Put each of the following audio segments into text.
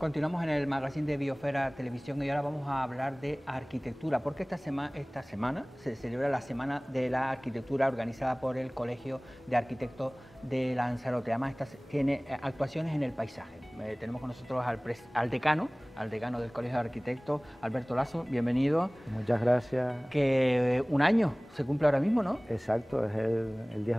Continuamos en el magazine de Biosfera Televisión y ahora vamos a hablar de arquitectura, porque esta, esta semana se celebra la Semana de la Arquitectura organizada por el Colegio de Arquitectos de Lanzarote. Además, esta tiene eh, actuaciones en el paisaje. Eh, tenemos con nosotros al, decano, al decano del Colegio de Arquitectos, Alberto Lazo, bienvenido. Muchas gracias. Que eh, un año se cumple ahora mismo, ¿no? Exacto, es el, 10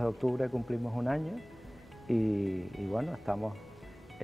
de octubre cumplimos un año y bueno, estamos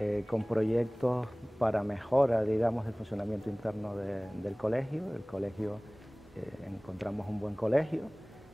eh, con proyectos para mejora, digamos, del funcionamiento interno del colegio. El colegio, eh, encontramos un buen colegio,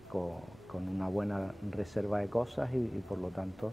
con, una buena reserva de cosas y, por lo tanto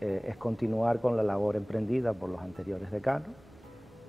eh, es continuar con la labor emprendida por los anteriores decanos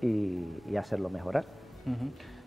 y, hacerlo mejorar.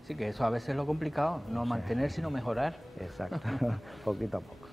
Sí, que eso a veces es lo complicado, no mantener, sino mejorar. Exacto, poquito a poco.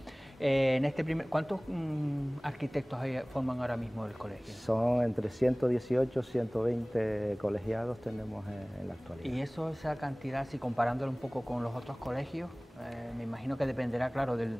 Eh, en este primer, ¿Cuántos mm, arquitectos forman ahora mismo el colegio? Son entre 118 y 120 colegiados tenemos en, la actualidad. ¿Y eso, esa cantidad, si comparándolo un poco con los otros colegios, eh, me imagino que dependerá, claro, del,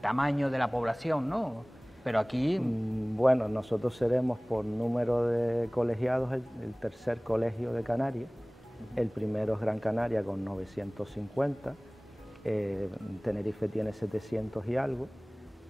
tamaño de la población, ¿no? Pero aquí... Mm, bueno, nosotros seremos por número de colegiados el, tercer colegio de Canarias. El primero es Gran Canaria con 950 eh, Tenerife tiene 700 y algo,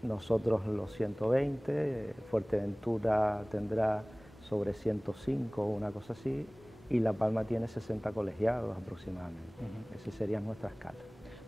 nosotros los 120, Fuerteventura tendrá sobre 105 o una cosa así, y La Palma tiene 60 colegiados aproximadamente. Esa sería nuestra escala.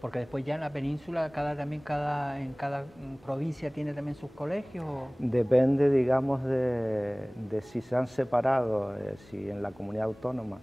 Porque después ya en la península, cada, también cada, en cada provincia tiene también sus colegios. Depende, digamos, de, si se han separado, eh, si en la comunidad autónoma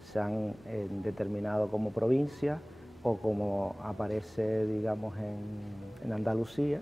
se han eh, determinado como provincia o como aparece, digamos, en, Andalucía,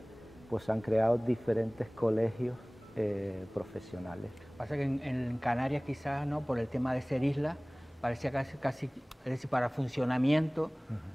pues han creado diferentes colegios eh, profesionales. Pasa que en, Canarias quizás, ¿no? por el tema de ser isla, parecía casi, casi es decir, para funcionamiento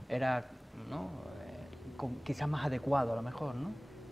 era, ¿no? Eh, quizás más adecuado a lo mejor, ¿no?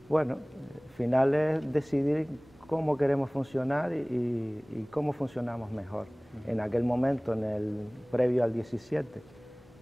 Bueno, al final es decidir cómo queremos funcionar y, cómo funcionamos mejor. En aquel momento, en el previo al 17,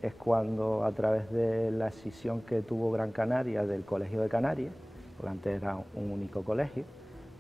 es cuando a través de la escisión que tuvo Gran Canaria del Colegio de Canarias, porque antes era un único colegio,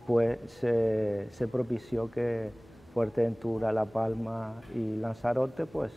pues se, propició que Fuerteventura, La Palma y Lanzarote pues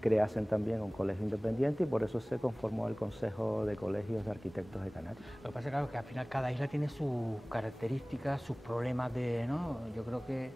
creasen también un colegio independiente y por eso se conformó el Consejo de Colegios de Arquitectos de Canarias. Lo que pasa es claro, que al final cada isla tiene sus características, sus problemas de, ¿no? Yo creo que...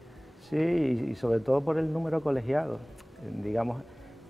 Sí, y sobre todo por el número colegiado. Digamos,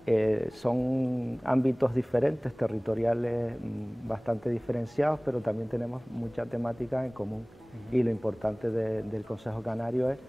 eh, son ámbitos diferentes, territoriales mm, bastante diferenciados, pero también tenemos mucha temática en común. Y lo importante del Consejo Canario es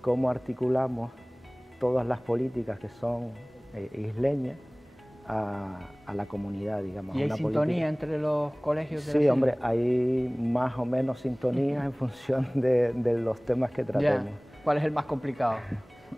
cómo articulamos todas las políticas que son eh, isleñas a, la comunidad, digamos. ¿Y hay sintonía entre los colegios? De sí, hombre, hay más o menos sintonía en función de, los temas que tratemos. ¿Cuál es el más complicado?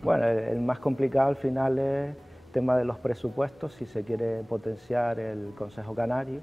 Bueno, el más complicado al final es tema de los presupuestos, si se quiere potenciar el Consejo Canario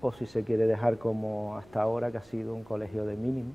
o si se quiere dejar como hasta ahora, que ha sido un colegio de mínimo,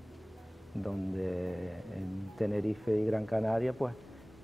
donde en Tenerife y Gran Canaria pues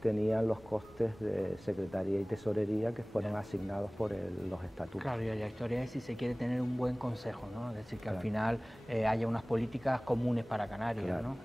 tenían los costes de secretaría y tesorería que fueron asignados por los estatutos. Claro, y la historia es si se quiere tener un buen consejo, ¿no? Es decir, que al final eh, haya unas políticas comunes para Canarias, ¿no?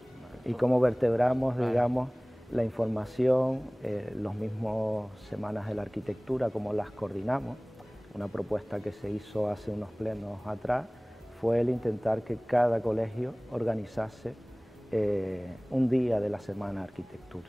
Y cómo vertebramos, digamos, la información, eh, los mismos semanas de la arquitectura, como las coordinamos. Una propuesta que se hizo hace unos plenos atrás fue el intentar que cada colegio organizase eh, un día de la semana de arquitectura.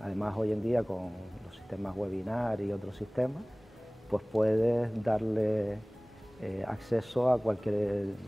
Además, hoy en día con los sistemas webinar y otros sistemas, pues puedes darle eh, acceso a cualquier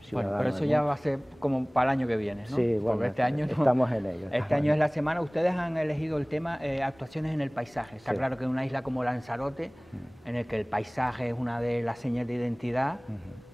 ciudadano. Bueno, pero eso ya va a ser como para el año que viene, ¿no? Sí, bueno, este año estamos en ello. Este año es la semana, ustedes han elegido el tema eh, actuaciones en el paisaje. Está claro que en una isla como Lanzarote, mm. en el que el paisaje es una de las señas de identidad,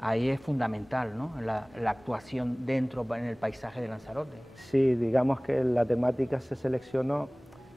ahí es fundamental, ¿no? La, la, actuación dentro en el paisaje de Lanzarote. Sí, digamos que la temática se seleccionó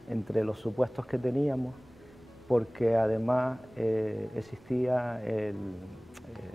entre los supuestos que teníamos, porque además eh, existía el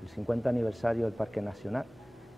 el 50 aniversario del Parque Nacional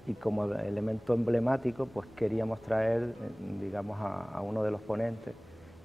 y como elemento emblemático pues queríamos traer, digamos, a, uno de los ponentes,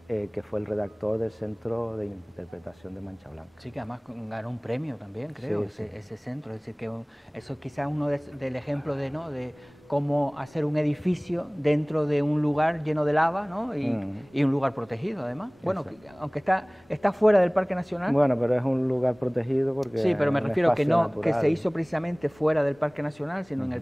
eh, que fue el redactor del Centro de Interpretación de Mancha Blanca. Sí, que además ganó un premio también, creo, ese, centro. Es decir, que eso quizás uno del ejemplo de, ¿no? de cómo hacer un edificio dentro de un lugar lleno de lava ¿no? y, Mm. y un lugar protegido además. Bueno, que- aunque está, está fuera del Parque Nacional, Bueno, pero es un lugar protegido porque... sí, pero me refiero que no que se hizo precisamente fuera del Parque Nacional, sino en el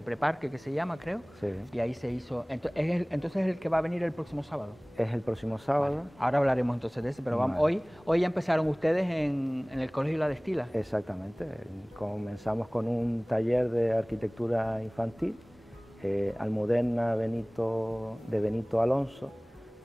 preparque que se llama, creo. Sí. Y ahí se hizo. Ento- es el- entonces es el que va a venir el próximo sábado. Es el próximo sábado. Ahora hablaremos entonces de ese, pero vamos, Vale. hoy, hoy ya empezaron ustedes en, en el Colegio La Destila. Exactamente. Comenzamos con un taller de arquitectura infantil, eh, Almudena Benito, de Benito Alonso,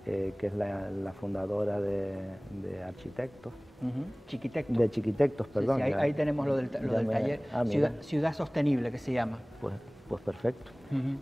eh, que es la, la fundadora de, de Arquitectos, Ujú, Chiquitecto. de Chiquitectos, perdón. sí, ahí, ya- ahí tenemos lo del, ta- lo ya del me- taller. ah, ciudad, Ciudad Sostenible, que se llama. Pues, pues perfecto.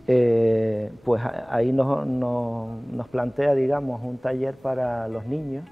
Eh, pues ahí nos, nos- nos plantea, digamos, un taller para los niños,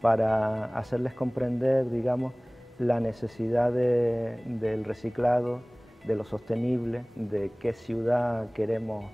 para hacerles comprender, digamos, la necesidad de- del reciclado, de lo sostenible, de qué ciudad queremos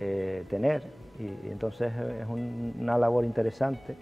eh, tener. Y, entonces es un- una labor interesante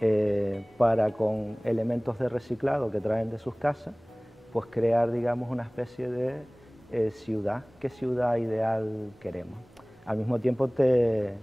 eh, para con elementos de reciclado que traen de sus casas, pues crear, digamos, una especie de eh, ciudad, qué ciudad ideal queremos. Al mismo tiempo te,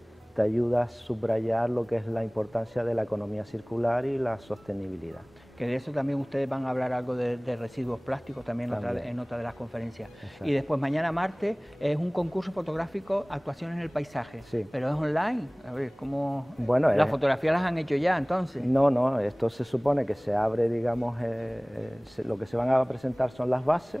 te ayuda a subrayar lo que es la importancia de la economía circular y la sostenibilidad. Que de eso también ustedes van a hablar algo de, de residuos plásticos también, en otra de- También. en otra de las conferencias. Exacto. Y después mañana martes es un concurso fotográfico, actuaciones en el paisaje. Sí. Pero es online. A ver, ¿cómo...? Bueno, Las eh, fotografías las han hecho ya, entonces. No, no, esto se supone que se abre, digamos, eh, eh, se- lo que se van a presentar son las bases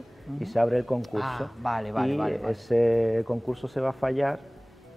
y se abre el concurso. Ah, vale, vale, y vale, vale. ese concurso se va a fallar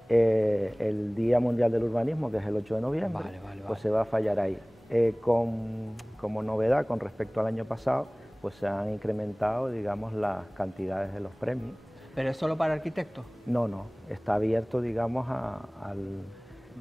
eh, el Día Mundial del Urbanismo, que es el 8 de noviembre, Vale, vale, pues vale. se va a fallar ahí. Eh, con, como novedad con respecto al año pasado, pues se han incrementado, digamos, las cantidades de los premios. Pero es solo para arquitectos. No, no, está abierto, digamos, a, al-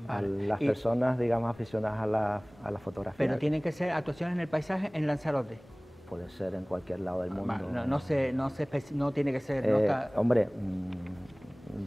a Vale. las Y- personas, digamos, aficionadas a la, a la fotografía. Pero tienen que ser actuaciones en el paisaje en Lanzarote. Puede ser en cualquier lado del mundo. Va, No, no, se, no, se no tiene que ser... no Eh, está- Hombre,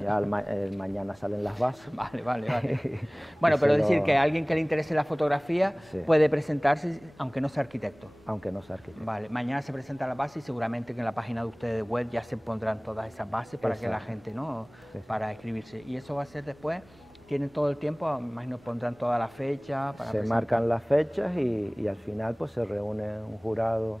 ya ma- el mañana salen las bases. Vale, vale, vale. Bueno, pero decir que a alguien que le interese la fotografía Sí. puede presentarse aunque no sea arquitecto. Aunque no sea arquitecto. Vale, mañana se presenta la base y seguramente que en la página de ustedes web ya se pondrán todas esas bases para que la gente, ¿no? Sí. Para escribirse. Y eso va a ser después, tienen todo el tiempo, me imagino pondrán toda la fecha para Se presentar. marcan las fechas y, y al final pues se reúne un jurado,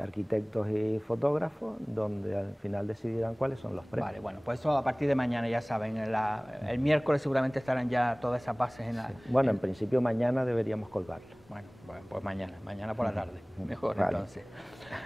arquitectos y fotógrafos, donde al final decidirán cuáles son los premios. Vale, bueno, pues eso a partir de mañana ya saben, la- el miércoles seguramente estarán ya todas esas bases en la... Bueno, en principio mañana deberíamos colgarlo. Bueno, bueno, pues mañana, mañana por la tarde, mejor Vale. entonces.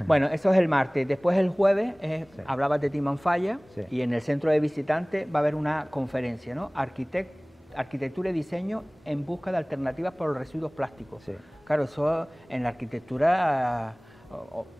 Bueno, eso es el martes. Después el jueves, eh, Sí. hablabas de Fire Sí. y en el centro de visitantes va a haber una conferencia, ¿no? Arquitect- arquitectura y diseño en busca de alternativas por los residuos plásticos. Sí. Claro, eso en la arquitectura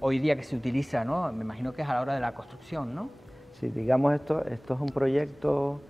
hoy día que se utiliza, ¿no? Me imagino que es a la hora de la construcción, ¿no? Sí, digamos esto, esto es un proyecto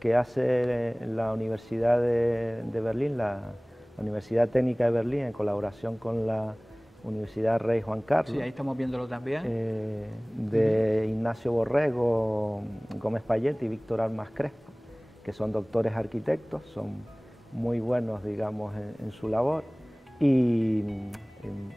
que hace eh, la Universidad de, de Berlín, la, la Universidad Técnica de Berlín, en colaboración con la Universidad Rey Juan Carlos. Sí, ahí estamos viéndolo también. eh, de Ignacio Borrego, Gómez Payet y Víctor Armas Crespo, que son doctores arquitectos, son muy buenos, digamos, en, en su labor y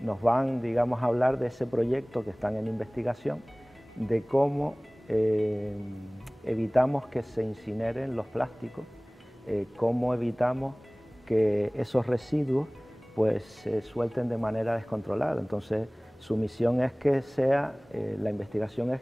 nos van, digamos, a hablar de ese proyecto que están en investigación, de cómo eh, evitamos que se incineren los plásticos, eh, cómo evitamos que esos residuos pues se suelten de manera descontrolada. Entonces, su misión es que sea, eh, la investigación es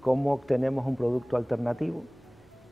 cómo obtenemos un producto alternativo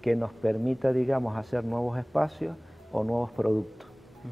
que nos permita, digamos, hacer nuevos espacios o nuevos productos,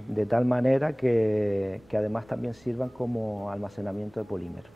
de tal manera que, que además también sirvan como almacenamiento de polímeros.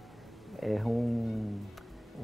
Es un,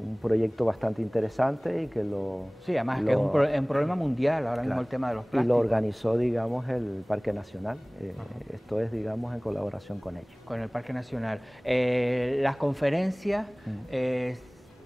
un proyecto bastante interesante y que lo... Sí, además lo- que es un, pro- un problema mundial ahora mismo el tema de los y plásticos. lo organizó, digamos, el Parque Nacional. Eh, esto es, digamos, en colaboración con ellos. con el Parque Nacional. Eh, las conferencias eh,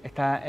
está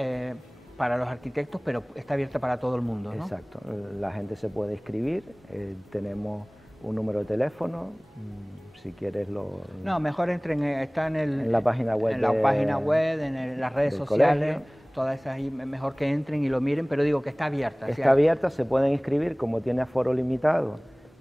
para los arquitectos, pero está abierta para todo el mundo, ¿no? Exacto. La gente se puede inscribir. eh, tenemos un número de teléfono. mm, Si quieres lo... No, mejor entren, eh, está en, el, En la página web en la de- página web, en el- las redes sociales, colegio. todas esas mejor que entren y lo miren, pero digo que está abierta. Está abierta, se pueden inscribir, como tiene aforo limitado,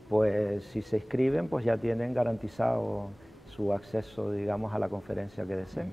pues si se inscriben, pues ya tienen garantizado su acceso, digamos, a la conferencia que deseen.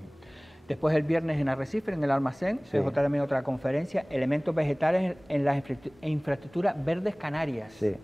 Después el viernes en Arrecife, en el almacén, es otra, también otra conferencia, elementos vegetales en las infraestructuras verdes canarias. Sí.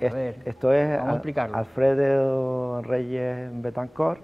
Esto es Alfredo Reyes Betancor,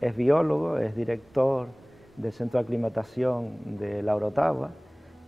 es biólogo, es director del Centro de Aclimatación de La Orotava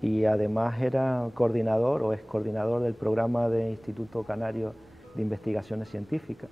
y además era coordinador o es coordinador del programa de Instituto Canario de Investigaciones Científicas.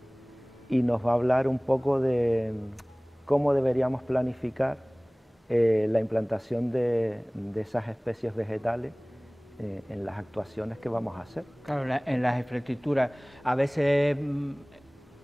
Y nos va a hablar un poco de cómo deberíamos planificar eh, la implantación de, esas especies vegetales eh, en las actuaciones que vamos a hacer. Claro, en las infraestructuras, a veces, mm,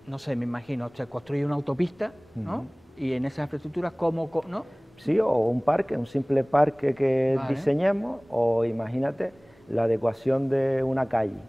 no sé, me imagino, se construye una autopista, ¿no? Y en esas infraestructuras, ¿cómo, no? Sí, o un parque, un simple parque que diseñemos, o imagínate la adecuación de una calle.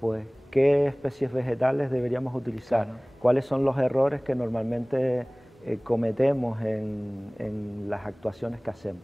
Pues, ¿qué especies vegetales deberíamos utilizar? ¿Cuáles son los errores que normalmente eh, cometemos en, las actuaciones que hacemos.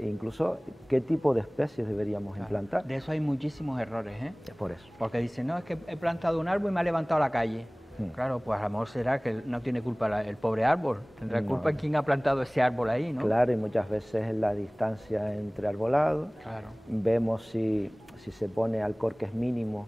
Incluso qué tipo de especies deberíamos implantar. De eso hay muchísimos errores, ¿eh? Es por eso. Porque dicen, no, es que he plantado un árbol y me ha levantado la calle. Hmm. Claro, pues a lo mejor será que no tiene culpa el pobre árbol, tendrá culpa quien ha plantado ese árbol ahí, ¿no? Claro, y muchas veces en la distancia entre arbolados, claro. vemos si, si se pone alcorques mínimos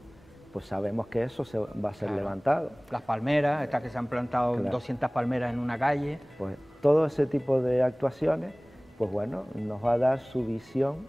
pues sabemos que eso se va a ser levantado. Las palmeras, estas que se han plantado 200 palmeras en una calle. Pues todo ese tipo de actuaciones, pues bueno, nos va a dar su visión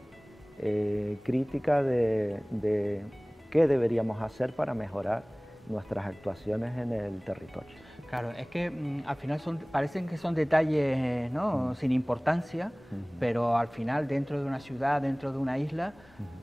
eh, crítica de, qué deberíamos hacer para mejorar nuestras actuaciones en el territorio. Claro, es que mm, al final son, parecen que son detalles ¿no? sin importancia, pero al final dentro de una ciudad, dentro de una isla,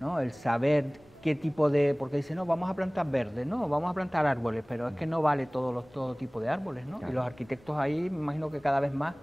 ¿no? el saber qué tipo de, porque dice, no, vamos a plantar verdes, no, vamos a plantar árboles, pero es que no vale todos los, todo tipo de árboles, ¿no? Y los arquitectos ahí, me imagino que cada vez más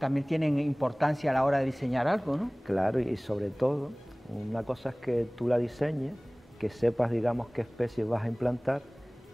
también tienen importancia a la hora de diseñar algo, ¿no? Claro, y sobre todo, una cosa es que tú la diseñes, que sepas, digamos, qué especies vas a implantar,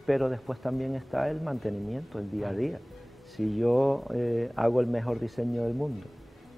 pero después también está el mantenimiento, el día a día. Si yo eh, hago el mejor diseño del mundo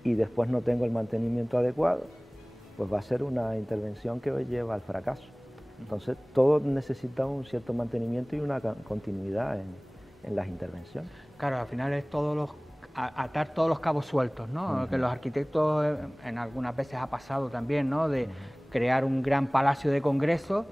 y después no tengo el mantenimiento adecuado, pues va a ser una intervención que lleva al fracaso. Entonces, todo necesita un cierto mantenimiento y una continuidad en, las intervenciones. Claro, al final es todos los atar todos los cabos sueltos, ¿no? Que los arquitectos eh, en algunas veces ha pasado también, ¿no? De crear un gran palacio de congreso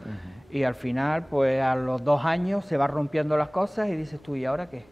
y al final, pues a los dos años se va rompiendo las cosas y dices tú, ¿y ahora qué?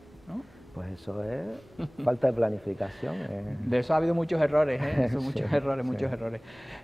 Pues eso es falta de planificación. Eh. De eso ha habido muchos errores, ¿eh? muchos errores, muchos errores.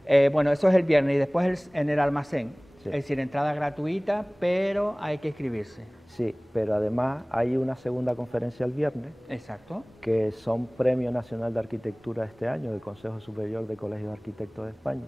Eh, bueno, eso es el viernes y después en el almacén. Es decir, entrada gratuita, pero hay que inscribirse. Sí, pero además hay una segunda conferencia el viernes. Exacto. Que son Premio Nacional de Arquitectura este año del Consejo Superior de Colegios de Arquitectos de España.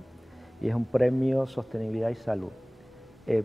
Y es un premio Sostenibilidad y Salud.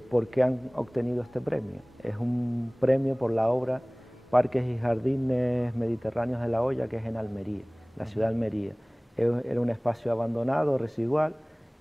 ¿Por qué han obtenido este premio? Es un premio por la obra Parques y Jardines Mediterráneos de la Hoya, que es en Almería, la ciudad de Almería. Era un espacio abandonado, residual,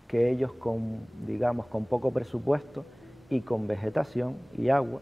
que ellos con, digamos, con poco presupuesto y con vegetación y agua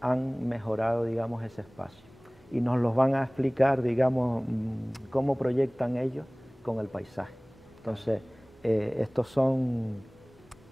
han mejorado, digamos, ese espacio. Y nos los van a explicar, digamos, mm, cómo proyectan ellos con el paisaje. Entonces, eh, estos son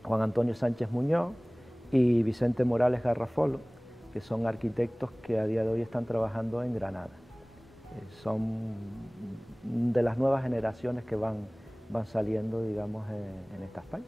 Juan Antonio Sánchez Muñoz y Vicente Morales Garrafolo, que son arquitectos que a día de hoy están trabajando en Granada. Eh, son de las nuevas generaciones que van, van saliendo, digamos, en, esta España.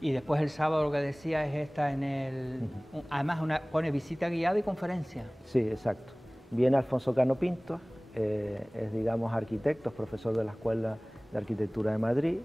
Y después el sábado lo que decía es esta en el... Además una, pone visita guiada y conferencia. Sí, exacto. Viene Alfonso Cano Pinto, eh, es, digamos, arquitecto, profesor de la Escuela de Arquitectura de Madrid,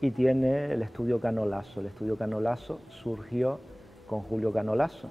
y tiene el estudio Canolazo. El estudio Canolazo surgió con Julio Canolazo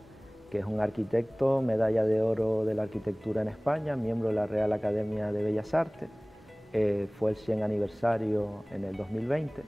que es un arquitecto, medalla de oro de la arquitectura en España, miembro de la Real Academia de Bellas Artes, eh, fue el 100 aniversario en el 2020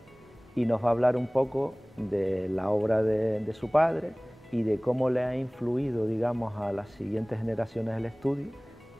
y nos va a hablar un poco de la obra de, su padre y de cómo le ha influido, digamos, a las siguientes generaciones del estudio,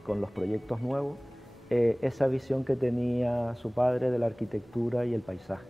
con los proyectos nuevos, eh, esa visión que tenía su padre de la arquitectura y el paisaje.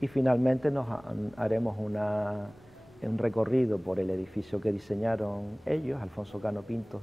Y finalmente nos haremos un recorrido por el edificio que diseñaron ellos, Alfonso Cano Pinto,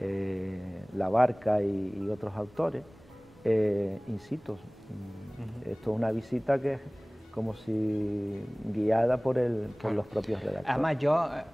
eh, La Barca y, otros autores, eh, in situ. Esto es una visita que es como si guiada por, el, por los propios redactores. Además, yo eh,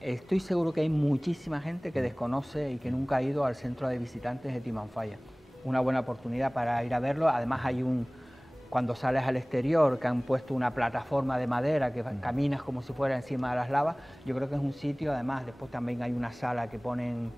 estoy seguro que hay muchísima gente que desconoce y que nunca ha ido al centro de visitantes de Timanfaya. una buena oportunidad para ir a verlo. Además hay un, cuando sales al exterior, que han puesto una plataforma de madera que caminas como si fuera encima de las lavas, yo creo que es un sitio, además después también hay una sala que ponen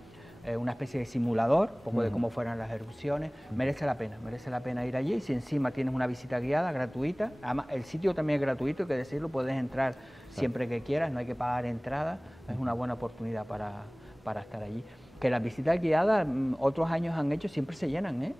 eh, una especie de simulador, un poco de cómo fueran las erupciones, merece la pena, merece la pena ir allí, y si encima tienes una visita guiada gratuita, además el sitio también es gratuito, hay que decirlo, puedes entrar siempre que quieras, no hay que pagar entrada, es una buena oportunidad para, para estar allí. Que las visitas guiadas, mm, otros años han hecho, siempre se llenan, ¿eh?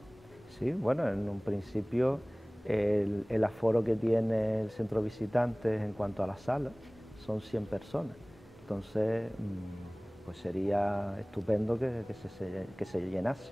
Sí, bueno, en un principio el, el aforo que tiene el centro visitantes en cuanto a la sala son 100 personas, entonces... Mm, pues sería estupendo que, se, que se, llenase.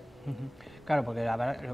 Claro, porque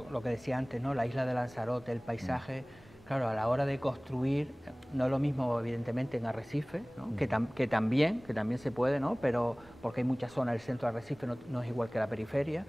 lo que decía antes, ¿no? la isla de Lanzarote, el paisaje, claro, a la hora de construir, no es lo mismo evidentemente en Arrecife, que, que, también, que también se puede, ¿no? pero porque hay muchas zonas, el centro de Arrecife no, es igual que la periferia,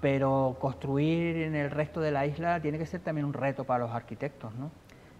pero construir en el resto de la isla tiene que ser también un reto para los arquitectos. ¿no?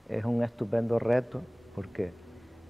Es un estupendo reto porque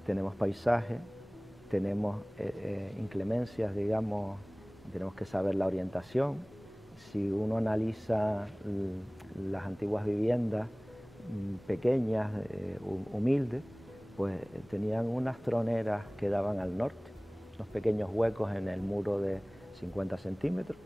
tenemos paisaje, tenemos eh, eh, inclemencias, digamos, tenemos que saber la orientación. Si uno analiza las antiguas viviendas mm, pequeñas, eh, humildes, pues tenían unas troneras que daban al norte, unos pequeños huecos en el muro de 50 centímetros,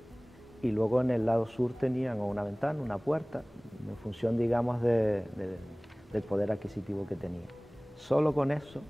y luego en el lado sur tenían una ventana, una puerta, en función, digamos, del poder adquisitivo que tenían. Solo con eso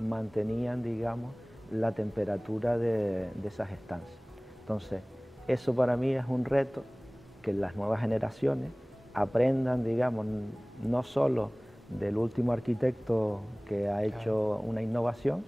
mantenían, digamos, la temperatura de, esas estancias. Entonces, eso para mí es un reto que las nuevas generaciones aprendan, digamos, no solo del último arquitecto que ha hecho una innovación,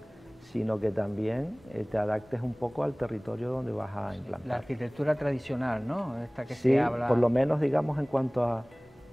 sino que también eh, te adaptes un poco al territorio donde vas a implantar. La arquitectura tradicional, ¿no? Esta que sí, se habla... por lo menos, digamos, en cuanto a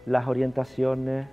las orientaciones,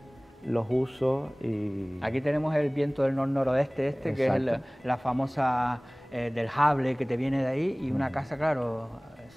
los usos y... Aquí tenemos el viento del nor-noroeste este, que es la, famosa eh, del Hable que te viene de ahí, y una casa, claro,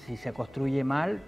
si se construye mal,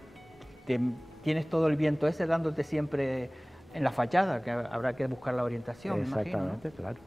tienes todo el viento ese dándote siempre en la fachada, que habrá que buscar la orientación. Exactamente, claro.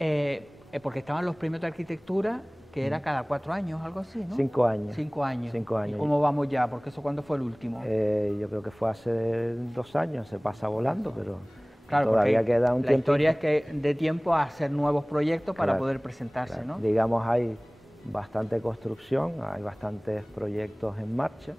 Eh, eh, porque estaban los premios de arquitectura que era cada cuatro años, algo así, ¿no? Cinco años. Cinco años. Cinco años. ¿Y cómo vamos ya? Porque eso cuándo fue el último. yo creo que fue hace dos años, se pasa volando, pero... Claro, Todavía queda un la historia es que de tiempo a hacer nuevos proyectos para poder presentarse, ¿no? Digamos, hay bastante construcción, hay bastantes proyectos en marcha,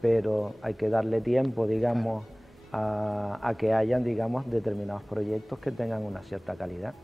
pero hay que darle tiempo, digamos, a, que hayan, digamos, determinados proyectos que tengan una cierta calidad.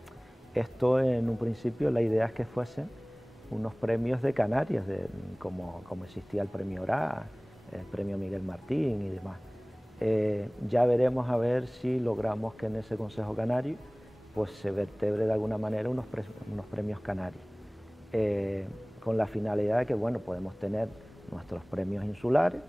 Esto, en un principio, la idea es que fuesen unos premios de Canarias, como, como existía el premio ORA, el premio Miguel Martín y demás. Eh, ya veremos a ver si logramos que en ese Consejo Canario pues, se vertebre de alguna manera unos, premios canarios, eh, con la finalidad de que bueno, podemos tener nuestros premios insulares,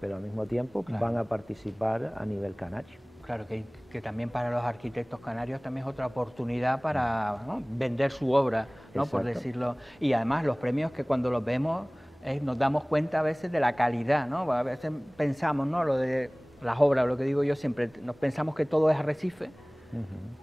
pero al mismo tiempo van a participar a nivel canario. Claro, que, también para los arquitectos canarios también es otra oportunidad para vender su obra, ¿no? por decirlo. Y además los premios que cuando los vemos eh, nos damos cuenta a veces de la calidad, ¿no? A veces pensamos, ¿no? Lo de las obras, lo que digo yo siempre, nos pensamos que todo es arrecife,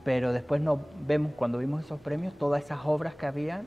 pero después nos vemos, cuando vimos esos premios, todas esas obras que había,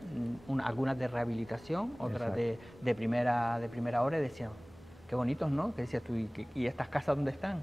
mm, algunas de rehabilitación, otras de, primera, de primera hora, y decían, qué bonitos, ¿no? Que decías tú, ¿y, estas casas dónde están?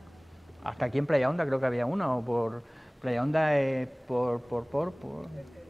Hasta aquí en Playa Honda creo que había una, o por Playa Honda, eh, por, por, por,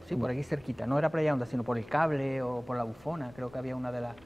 sí, por aquí cerquita, no era Playa Honda, sino por el cable o por la bufona, creo que había una de, las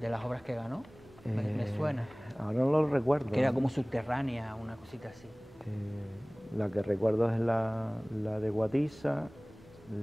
de las obras que ganó, me eh, suena. Ahora no lo recuerdo. Que era como subterránea, una cosita así. Eh, la que recuerdo es la, la, de Guatiza,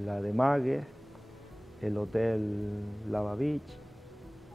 la de Magues, el Hotel Lava Beach,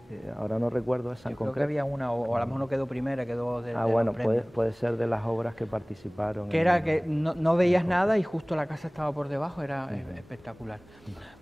eh, ahora no recuerdo esa Yo creo que había una, o, a lo mejor no quedó primera, quedó de. Ah, bueno, puede, puede, ser de las obras que participaron. Que era que no, veías nada y justo la casa estaba por debajo, era espectacular.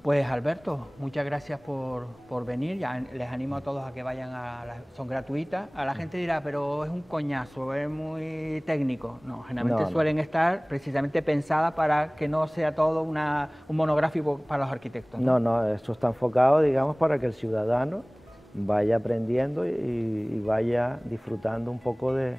Pues Alberto, muchas gracias por, por, venir. Ya les animo a todos a que vayan a. son gratuitas. A la gente dirá, pero es un coñazo, es muy técnico. No, generalmente suelen estar precisamente pensadas para que no sea todo una, un monográfico para los arquitectos. No, no, esto está enfocado, digamos, para que el ciudadano vaya aprendiendo y, vaya disfrutando un poco de,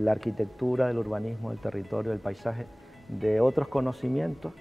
la arquitectura, del urbanismo, del territorio, del paisaje, de otros conocimientos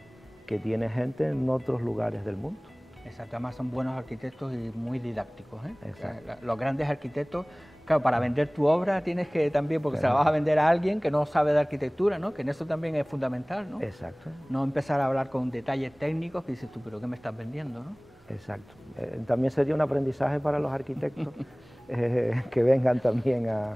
que tiene gente en otros lugares del mundo. Exacto, además son buenos arquitectos y muy didácticos. ¿eh? Los grandes arquitectos, claro, para vender tu obra tienes que también, porque se la vas a vender a alguien que no sabe de arquitectura, ¿no? que en eso también es fundamental. ¿no? Exacto. No empezar a hablar con detalles técnicos que dices tú, pero ¿qué me estás vendiendo? ¿no? Exacto. Eh, también sería un aprendizaje para los arquitectos eh, que vengan también a,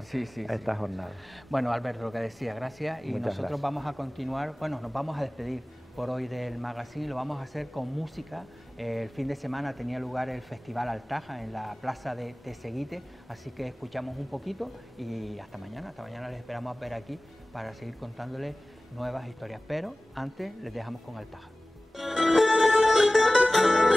esta jornada. Bueno, Alberto, lo que decía, gracias. Y nosotros vamos a continuar, bueno, nos vamos a despedir por hoy del magazine, lo vamos a hacer con música. El fin de semana tenía lugar el Festival Altaja en la plaza de Teseguite, así que escuchamos un poquito y hasta mañana, hasta mañana les esperamos ver aquí para seguir contándoles nuevas historias, pero antes les dejamos con Altaja.